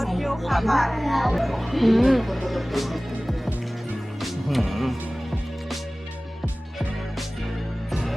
ชุดยูคาตาแล้วอืม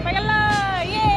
ไปกันเลย เย้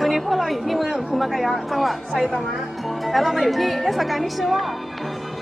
วันนี้พวกเราอยู่ที่เมืองคุมากายะจังหวัดไซตามะ แล้วเรามาอยู่ที่เทศกาลที่ชื่อว่า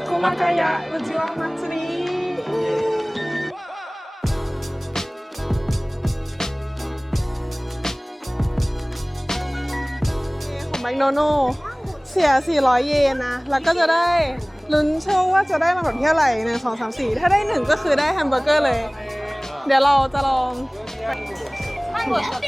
คุมากายะอุจิวะมัตสึริ มคโดนัลเสีย 400 เยนนะ แล้วก็จะได้ลุ้นโชคว่าจะได้รางวัลที่เท่าไหร่หนึ่งสองสามสี่ถ้าได้หนึ่งก็คือได้แฮมเบอร์เกอร์เลย เดี๋ยวเราจะลอง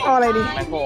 เอาอะไรดี แมงโก้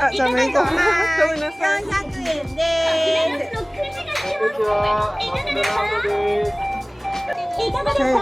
อ่ะจะไม่ก็คือนะ 400円ですいかがですか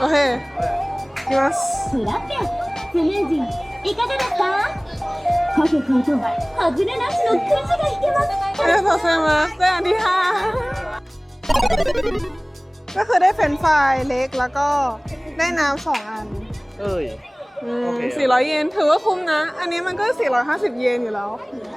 โอเคいきますフラッペスムージーいかがですか カフェ買うと外れなしのくじが引けます เอ้ยขอเซมาได้อันที่ห้าก็คือได้เฟรนช์ฟรายเล็กแล้วก็ได้น้ำสองอัน เอ้ย อืม โอเค 400 เยนถือว่าคุ้มนะ อันนี้มันก็ 450 เยนอยู่แล้ว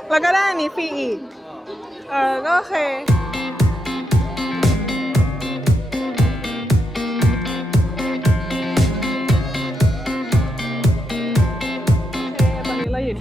แล้วก็ได้อันนี้ฟรีอีก เออ ก็โอเค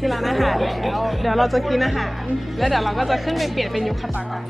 ที่ร้านอาหารแล้ว เดี๋ยวเราจะกินอาหาร แล้วเดี๋ยวเราก็จะขึ้นไปเปลี่ยนเป็นยุคคาตากัน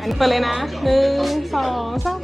อันนี้เปิดเลยนะหนึ่งสองสาม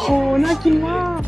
โหน่ากินมาก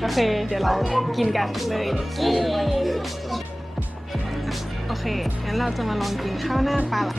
โอเค เดี๋ยวเรากินกันเลยโอเค งั้นเราจะมาลองกินข้าวหน้าปลาไหล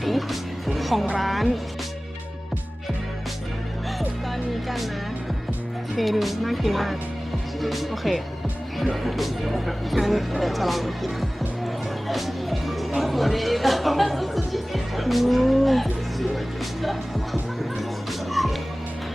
ของร้าน ตอนนี้กันนะ โอเคดูน่ากินมาก โอเคงั้นเดี๋ยวจะลองกินอืม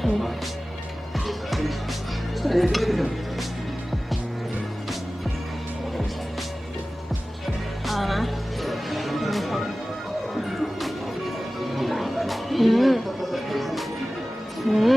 อืมเอานะอืมอืม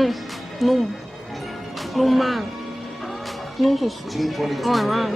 สุดๆอร่อยมาก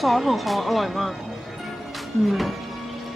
ซอสของเขาอร่อยมาก อืม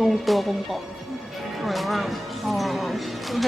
ลงตัวกลมกล่อมอร่อยมากอ๋อโอเค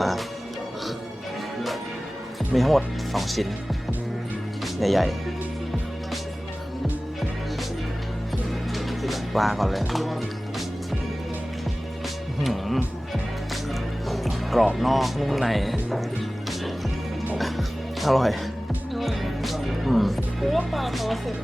มามีทั้งหมดสองชิ้น ใหญ่ๆปลาก่อนเลยหือกรอบนอกนุ่มใน อร่อย อืม คือว่าปลาเขาสุด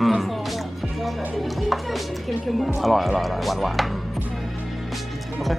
อืมซอสอะว่าแบบเค็มๆหวานอร่อยอร่อยอร่อยหวานหวานๆอืมโอเค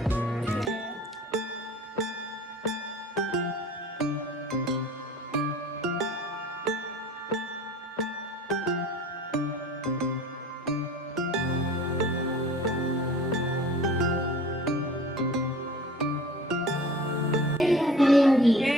วัน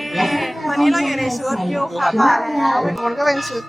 นี้เราอยู่ในชุดยูคาตาแล้วมันก็เป็นชุด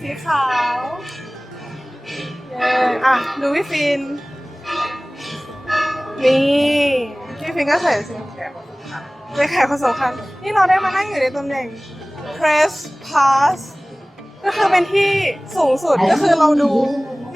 สีขาวเย้อะดูพี่ฟิน นี่พี่ฟินก็ใส่สีเขียวเป็นแขกคนสำคัญนี่เราได้มานั่งอยู่ในตำแหน่ง press pass ก็คือเป็นที่สูงสุดก็คือเราดู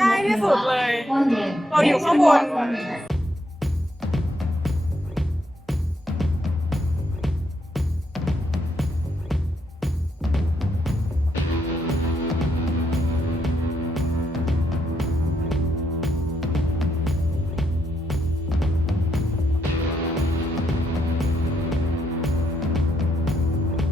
ง่ายที่สุดเลย เราอยู่ข้างบน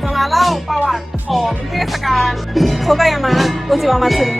เดี๋ยวเราจะมาเล่าประวัติของเทศกาลโคกายามะอุจิวามัตสึอ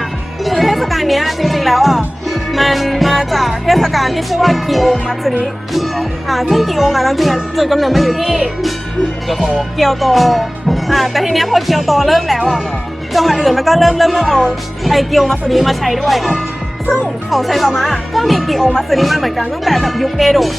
ะคือเทศกาลเนี้ยจริงๆแล้วอะมันมาจากเทศกาลที่ชื่อว่ากิโอมัตสึริอ่าซึ่งกิโออะจริงๆอะจุดกำเนิดมันอยู่ที่เกียวโตเกียวโตอ่าแต่ทีเนี้ยพอเกียวโตเริ่มแล้วอะจังหวัดอื่นมันก็เริ่มเริ่มเริ่มเอาไอเกียวมัตสึริมาใช้ด้วยซึ่งของไซตามะก็มีกิโอมัตสึริมาเหมือนกันตั้งแต่แบบยุคเอโดะ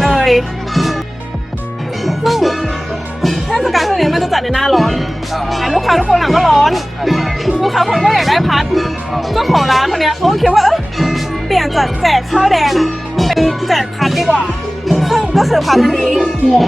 เลยซึ่ง เทศกาลพวกนี้มันจะจัดในหน้าร้อนลูกค้าทุกคนอะก็ร้อน ลูกค้าคนก็อยากได้พัดเจ้าของร้านคนเนี้ยเขาก็คิดว่าเออเปลี่ยนจากแจกข้าวแดงเป็นแจกพัดดีกว่า ซึ่งก็คือพัดอันนี้อ๋อ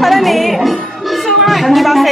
พัดอันนี้ชื่อว่าอีบาเซ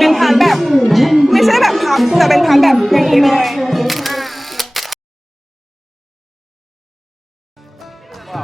เป็นพัดแบบ ไม่ใช่แบบพับแต่เป็นพัดแบบอย่างนี้เลยอ่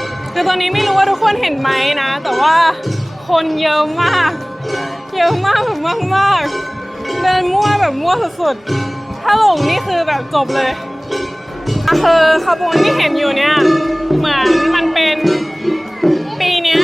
า คือตอนนี้ไม่รู้ว่าทุกคนเห็นไหมนะ แต่ว่าคนเยอะมาก เยอะมากแบบมากมากๆเดินมั่วแบบมั่วสุดๆ ถ้าหลงนี่คือแบบจบเลยอะคือขบวนที่เห็นอยู่เนี่ยเหมือนมันเป็นปีเนี้ย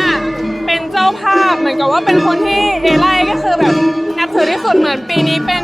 เป็นเจ้าภาพเหมือนกับว่าเป็นคนที่เอไลก็คือแบบนับถือที่สุดเหมือนปีนี้เป็น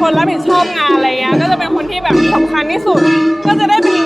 คนรับผิดชอบงานอะไรเงี้ยก็จะเป็นคนที่แบบสำคัญที่สุด ก็จะได้เป็น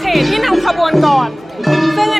เขตที่นำขบวนก่อน ซึ่งอัน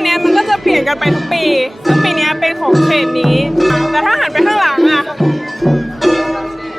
เนี้ยมันก็จะเปลี่ยนกันไปทุกปี ซึ่งปีเนี้ยเป็นของเขตนี้ แต่ถ้าหันไปข้างหลังอะ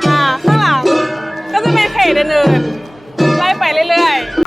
อ่าข้างหลังก็จะเป็นเขตอื่นๆไล่ไปเรื่อยๆ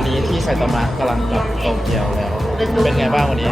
วันนี้ที่ไซตามะกำลังกลับโตเกียวแล้ว เป็นไงบ้างวันนี้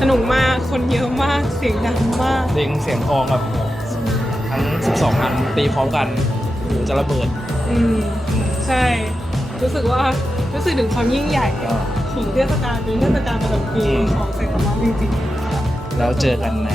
สนุกมากคนเยอะมากเสียงดังมากเสียงเสียงทองแบบทั้ง 12 อันตีพร้อมกันจะระเบิดอืมใช่ รู้สึกว่ารู้สึกถึงความยิ่งใหญ่ก็ของเทศกาลเป็นเทศกาลประจำปีอืมของไซตามะจริงแล้วเจอกันใน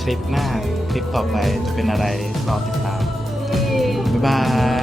คลิปหน้าคลิปต่อไปจะเป็นอะไรรอติดตามๆบ๊ายบาย